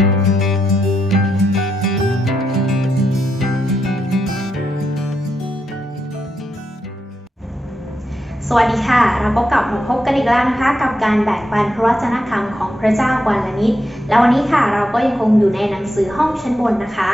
สวัสดีค่ะ เราก็กลับมาพบกันอีกแล้วนะคะ กับการแบ่งปันพระวจนะคำของพระเจ้าวันละนิด แล้ววันนี้ค่ะเราก็ยังคงอยู่ในหนังสือห้องชั้นบนนะคะ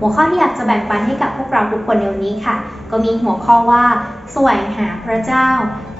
หัวข้อที่อยากจะแบ่งปันให้กับพวกเราทุกคนในวันนี้ค่ะ ก็มีหัวข้อว่าแสวงหาพระเจ้า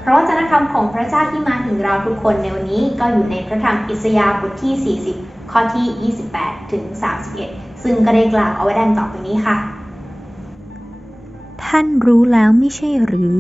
เพราะวจนะคำของพระเจ้าที่มาถึงเราทุกคนในวันนี้ก็อยู่ในพระธรรมอิสยาห์บทที่ 40 ข้อที่ 28 ถึง 31 ซึ่งก็ได้กล่าวเอาไว้ดังต่อไปนี้ค่ะ ท่านรู้แล้วไม่ใช่หรือ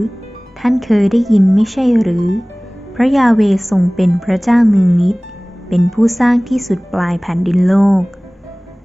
ท่านเคยได้ยินไม่ใช่หรือ พระยาเวทรงเป็นพระเจ้าเนืองนิด เป็นผู้สร้างที่สุดปลายแผ่นดินโลก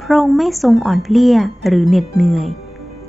พระองค์ไม่ทรงอ่อนเพลียหรือเหน็ดเหนื่อย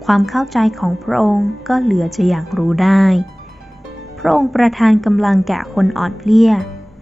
ความเข้าใจของพระองค์ก็เหลือจะอยากรู้ได้ พระองค์ประทานกำลังแก่คนอ่อนเพลีย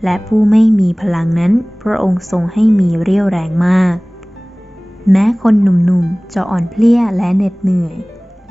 และผู้ไม่มีพลังนั้น พระองค์ทรงให้มีเรี่ยวแรงมาก แม้คนหนุ่มๆจะอ่อนเพลียและเหน็ดเหนื่อย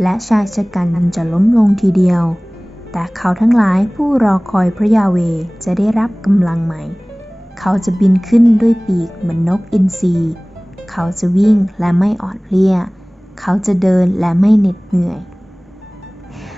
และชายชะกันจะล้มลงทีเดียว แต่เขาทั้งหลายผู้รอคอยพระยาเวจะได้รับกำลังใหม่ เขาจะบินขึ้นด้วยปีกเหมือนนกอินทรี เขาจะวิ่งและไม่อ่อนเพลีย เขาจะเดินและไม่เหน็ดเหนื่อย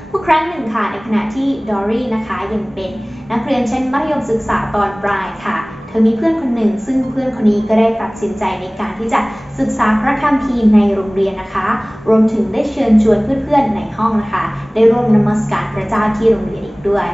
ผู้ครั้งหนึ่งค่ะในขณะที่ดอรี่นะคะยังเป็นนักเรียนชั้นมัธยมศึกษาตอนปลายค่ะ เธอมีเพื่อนคนหนึ่ง ซึ่งเพื่อนคนนี้ก็ได้ตัดสินใจในการที่จะศึกษาพระคัมภีร์ในโรงเรียนนะคะ รวมถึงได้เชิญชวนเพื่อนๆในห้องนะคะ ได้ร่วมนมัสการพระเจ้าที่โรงเรียนอีกด้วย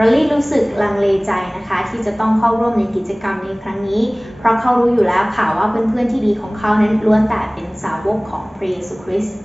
รอลลี่รู้สึกลังเลใจนะคะ ที่จะต้องเข้าร่วมในกิจกรรมในครั้งนี้ เพราะเขารู้อยู่แล้วค่ะว่าเพื่อนๆที่ดีของเขานั้นล้วนแต่เป็นสาวกของพระเยซูคริสต์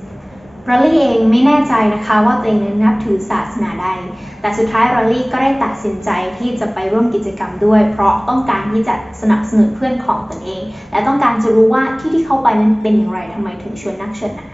รอลลี่เองไม่แน่ใจนะคะว่าตัวเองนั้นนับถือศาสนาใด แต่สุดท้ายรอลลี่ก็ได้ตัดสินใจที่จะไปร่วมกิจกรรมด้วย เพราะต้องการที่จะสนับสนุนเพื่อนของตนเอง และต้องการจะรู้ว่าที่ที่เขาไปนั้นเป็นอย่างไรทำไมถึงชวนนักเชิญนา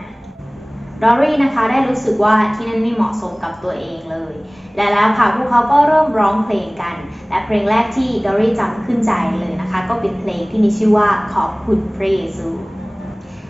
ดอรี่นะคะได้รู้สึกว่าที่นั่นไม่เหมาะสมกับตัวเองเลย และแล้วค่ะพวกเขาก็เริ่มร้องเพลงกัน และเพลงแรกที่ดอรี่จำขึ้นใจเลยนะคะ ก็เป็นเพลงที่มีชื่อว่าขอบคุณพระเยซู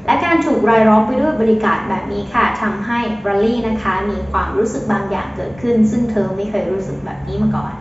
และการถูกรายล้อมไปด้วยบริการแบบนี้ค่ะทำให้บรลลี่นะคะมีความรู้สึกบางอย่างเกิดขึ้น ซึ่งเธอไม่เคยรู้สึกแบบนี้มาก่อน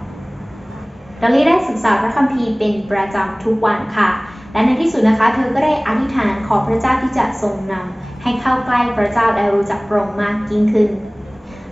ดอลลี่ได้ศึกษาพระคัมภีร์เป็นประจำทุกวันค่ะ และในที่สุดนะคะ เธอก็ได้อธิษฐานขอพระเจ้าที่จะทรงนำให้เข้าใกล้พระเจ้าได้รู้จักพระองค์มากยิ่งขึ้น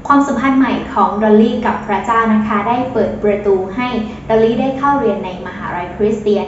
ความสัมพันธ์ใหม่ของดอลลี่กับพระเจ้านะคะ ได้เปิดประตูให้ดอลลี่ได้เข้าเรียนในมหาลัยคริสเตียน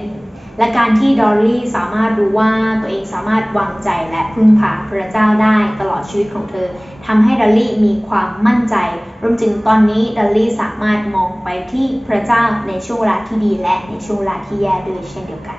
และการที่ดอลลี่สามารถรู้ว่าตัวเองสามารถวางใจและพึ่งพาพระเจ้าได้ตลอดชีวิตของเธอทำให้ดอลลี่มีความมั่นใจ รวมถึงตอนนี้ดอลลี่สามารถมองไปที่พระเจ้าในช่วงเวลาที่ดีและในช่วงเวลาที่แย่ด้วยเช่นเดียวกัน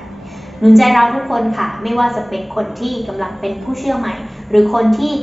หนุนใจเราทุกคนค่ะ ไม่ว่าจะเป็นคนที่กำลังเป็นผู้เชื่อใหม่ หรือคนที่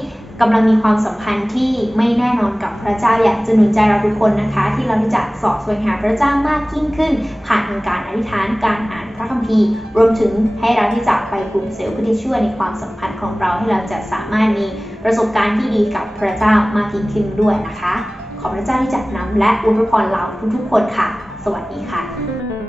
กำลังมีความสัมพันธ์ที่ไม่แน่นอนกับพระเจ้าอยากจะหนุนใจเราทุกคนนะคะ ที่เราจะสอบสวนหาพระเจ้ามากยิ่งขึ้น ผ่านการอธิษฐานการอ่านพระคัมภีร์ รวมถึงให้เราที่จะไปกลุ่มเซลล์เพื่อที่ช่วยในความสัมพันธ์ของเราให้เราจะสามารถมีประสบการณ์ที่ดีกับพระเจ้ามากยิ่งขึ้นด้วยนะคะ ขอพระเจ้าที่จะนำและอวยพรเราทุกๆ คนค่ะ สวัสดีค่ะ